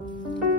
Música